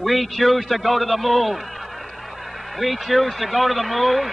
We choose to go to the moon. We choose to go to the moon.